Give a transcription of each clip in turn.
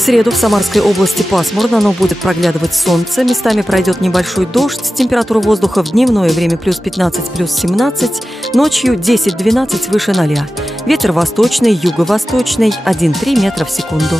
среду в Самарской области пасмурно, но будет проглядывать солнце. Местами пройдет небольшой дождь. Температура воздуха в дневное время плюс 15, плюс 17. Ночью 10-12 выше 0. Ветер восточный, юго-восточный 1,3 метра в секунду.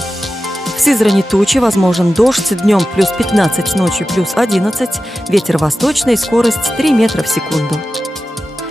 В Сызрани тучи, возможен дождь, днем плюс 15, ночью плюс 11, ветер восточный, скорость 3 метра в секунду.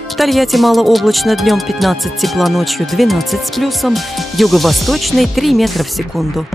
В Тольятти малооблачно, днем 15 тепла, ночью 12 с плюсом, юго-восточный 3 метра в секунду.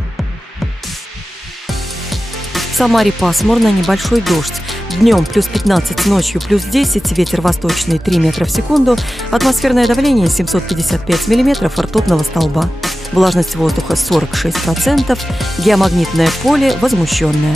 Самаре пасмурно, небольшой дождь. Днем плюс 15, ночью плюс 10, ветер восточный 3 метра в секунду, атмосферное давление 755 миллиметров ртутного столба. Влажность воздуха 46%, геомагнитное поле возмущенное.